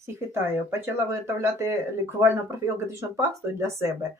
Всіх вітаю. Почала виготовляти лікувально профілактичну пасту для себе.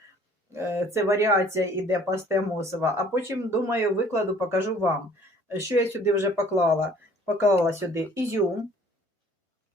Е, Це варіація іде пастемосова, а потім, думаю, викладу, покажу вам, що я сюди вже поклала. Поклала сюди ізюм.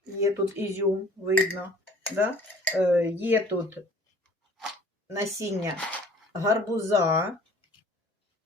Є тут ізюм, видно. Да? Е, Є тут насіння гарбуза,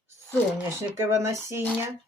соняшникове насіння.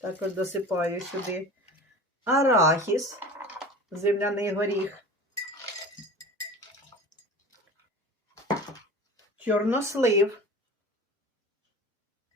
Також досипаю сюди. Арахіс, земляний горіх. Чорнослив.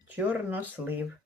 Чорнослив.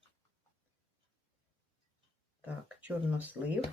Так, чорнослив.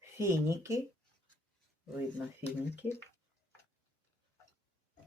Фініки. Видно фініки.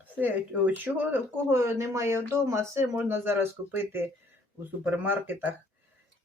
Все, чого, у кого немає вдома, все можна зараз купити у супермаркетах.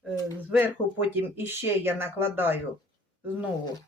Е, Зверху потім іще я накладаю знову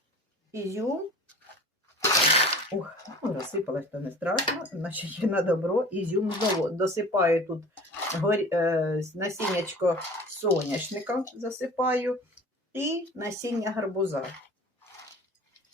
ізюм. Ух, ну, то не страшно, значить на добро. Ізюм знову досипаю тут е, насіннячко соняшника засипаю і насіння гарбуза.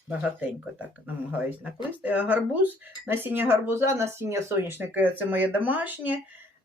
Багатенько так намагаюсь накласти. Е, Гарбуз, насіння гарбуза, насіння соняшника це моє домашнє.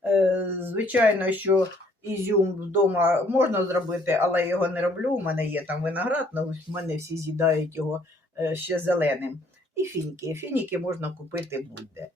Е, Звичайно, що ізюм вдома можна зробити, але я його не роблю. У мене є там виноград, але в мене всі з'їдають його е, ще зеленим. І фініки. Фініки можна купити будь-де.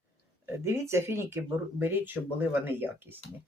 Е, Дивіться, фініки беріть, щоб були вони якісні.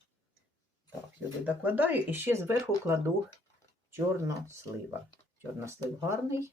Так, сюди докладаю і ще зверху кладу чорнослива. Чорнослив гарний,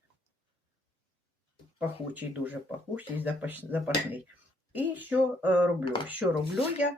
пахучий, дуже пахучий, запашний. І що е, роблю? Що роблю я?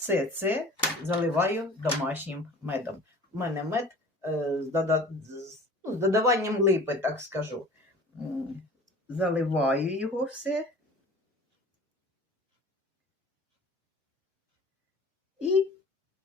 Все це заливаю домашнім медом. У мене мед е, ну, з додаванням липи, так скажу. Заливаю його все. І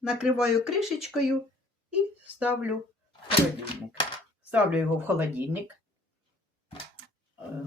накриваю кришечкою і ставлю в холодильник. Ставлю його в холодильник. Е,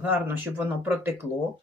Гарно, щоб воно протекло.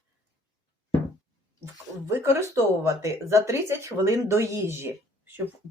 Використовувати за 30 хвилин до їжі, щоб е,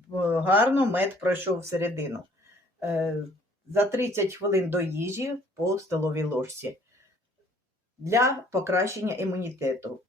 гарно мед пройшов всередину. Е, За 30 хвилин до їжі по столовій ложці. Для покращення імунітету.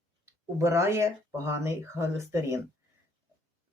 Убирає поганий холестерин.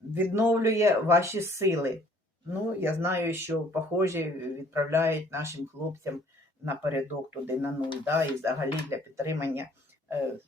Відновлює ваші сили. Ну, я знаю, що похожі відправляють нашим хлопцям напередок туди на нуль, да, і взагалі для підтримання е,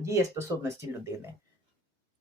дієспособності людини.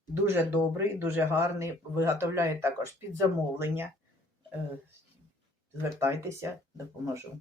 Дуже добрий, дуже гарний. Виготовляю також під замовлення. Е, Звертайтеся, допоможу.